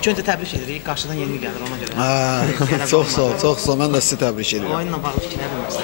İlk öncə təbrik edirik. Qarşıdan yeni gəlir ona görə. Hə, çox sağ ol, çox sağ ol. Mən də sizi təbrik edirəm. Oyunla bağlı fikirlərin nəsə?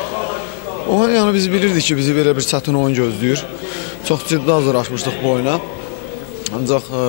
O yəni biz bilirdik ki, bizi belə bir çətin oyun gözləyir. Çox ciddi hazırlaşmışdıq bu oyuna. Ancaq ə,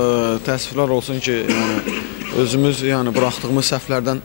təəssüflər olsun ki, yəni özümüz yəni buraxdığımız səhvlərdən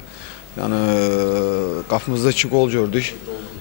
yəni ə, qapımızda 2 qol gördük.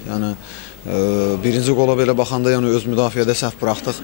Yəni ə, birinci qola belə baxanda yəni öz müdafiədə səhv buraxdıq.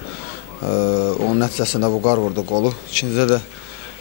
Onun nəticəsində bu qar vurdu qolu. İkincidə də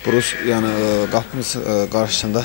Brus yəni ə, qapımız ə, qarşısında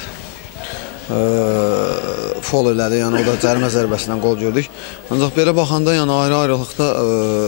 ə, fol elədi. Yəni o da cərimə zərbəsindən qol gördük. Ancaq belə baxanda yəni ayrı-ayrılıqda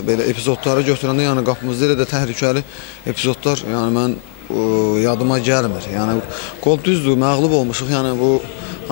belə epizodları götürəndə yəni qapımızda elə də təhlükəli epizodlar yəni mən ə, yadıma gəlmir. Yəni qol düzdür, məğlub olmuşuq. Yəni bu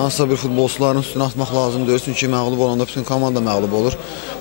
hansısa bir futbolçuların üstünə atmaq lazım deyil. Çünki məğlub olanda bütün komanda məğlub olur.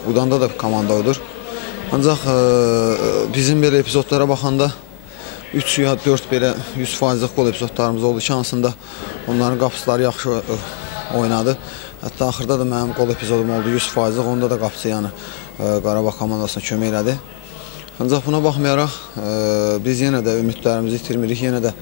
Budanda da komanda odur. Ancaq ə, bizim belə epizodlara baxanda 3 ya 4 belə 100%lik qol epizodlarımız oldu ki, hansında onların qapıçıları yaxşı oynadı. Hətta axırda da mənim qol epizodum oldu 100%lik. Onda da qapıçı yəni Qarabağ komandasına kömək elədi. Ancaq buna baxmayaraq biz yenə də ümidlərimizi itirmirik. Yenə də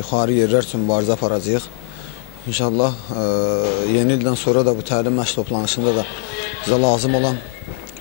yuxarı yerlər üçün mübarizə aparacağıq. İnşallah yeni ildən sonra da bu təlim məşq toplanışında da bizə lazım olan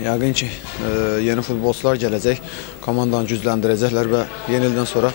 yəqin ki, ə, yeni futbolçular gələcək, komandanı gücləndirəcəklər və yeni ildən sonra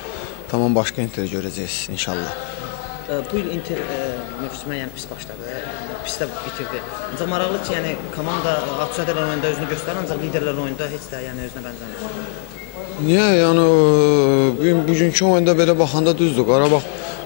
tamam başqa Inter görəcəyiz inşallah. Ə, Bu il Inter ə, mövsümə yəni pis başladı. Pis də bitirdi. Ancaq maraqlıdır ki, yəni komanda outsiderlər oyunda özünü göstərir, ancaq liderlər oyunda heç də yəni özünə bənzəmir. Niyə? Yəni bugünkü oyunda belə baxanda düzdür. Qarabağ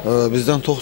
bizdən to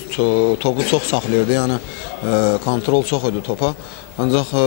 topu çox saxlayırdı. Yəni ə, kontrol çox idi topa. Ancaq ə,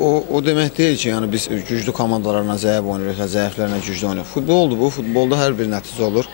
o o demək deyil ki, yəni biz güclü komandalarla zəif oynayırıq, zəiflərlə güclü oynayırıq. Futboldur bu. Futbolda hər bir nəticə olur.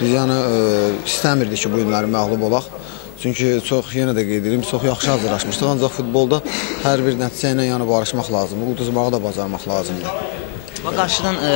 Biz yəni ə, istəmirdik ki, bu günləri məğlub olaq. Çünki çox yenə də qeyd edirəm, çox yaxşı hazırlaşmışdıq. Ancaq futbolda hər bir nəticə ilə yəni barışmaq lazımdır. Uduzmağı da bacarmaq lazımdır. Və qarşıdan ə,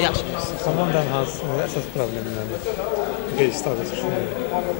yaxşı Komandanın hansı əsas problemi nədir? Qeyri-stabil çıxışı.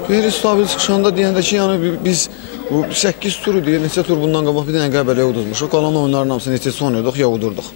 Qeyri-stabil çıxışanda deyəndə ki, yəni bi- biz bu 8 tur idi, neçə tur bundan qabaq bir dənə Qəbələyə uduzmuşuq. Qalan oyunların hamısını neçə oynayırdıq, ya udurduq.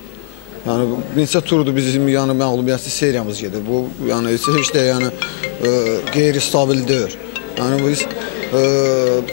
Yəni neçə turdur bizim yəni məğlubiyyətsiz seriyamız gedir. Bu yəni heç, də yəni ə, qeyri-stabil deyil. Yəni biz ə,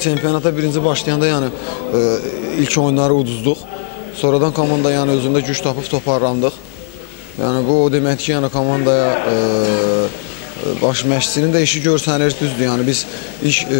çempionata birinci başlayanda yəni ə, ilk oyunları uduzduq. Sonradan komanda yəni özündə güc tapıb toparlandıq. Yəni bu o deməkdir ki, yəni komandaya ə, baş məşqçinin də işi görsənir düzdür. Yəni biz ilk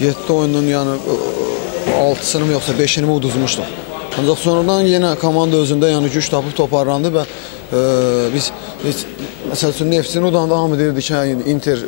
7 oyunun yəni 6-sını mı yoxsa 5-ini mi uduzmuşduq. Ancaq sonradan yenə komanda özündə yəni güc tapıb toparlandı və ə, biz heç məsəl üçün Neftçini udanda hamı deyirdi ki, hə, Inter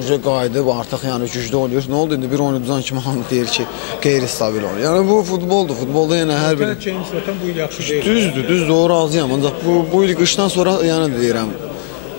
uje qayıdıb artıq yəni güclü oynayır. Nə oldu indi bir oyun uduzan kimi hamı deyir ki, qeyri-stabil oynayır. Yəni bu futboldur. Futbolda yenə hər bir Gələcəyə nisbətən bu il yaxşı deyil. Düzdür, düzdür, o razıyam. Ancaq bu bu il qışdan sonra yəni deyirəm.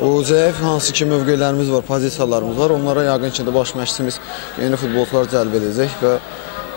O zəif hansı ki mövqelərimiz var, pozisiyalarımız var. Onlara yəqin ki də baş məşqçimiz yeni futbolçular cəlb edəcək və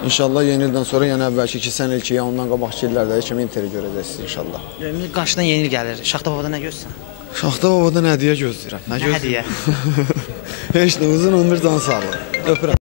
inşallah yeni ildən sonra yəni əvvəlki 2 sənə ilki ya ondan qabaqki illərdə kimi Interi görəcəksiniz inşallah. Yəni qarşıdan yeni il gəlir. Şaxta babada nə görürsən? Şaxta babadan hədiyyə gözləyirəm. Nə hədiyyə? Heç nə uzun ömür can sağlığı. Öpürəm.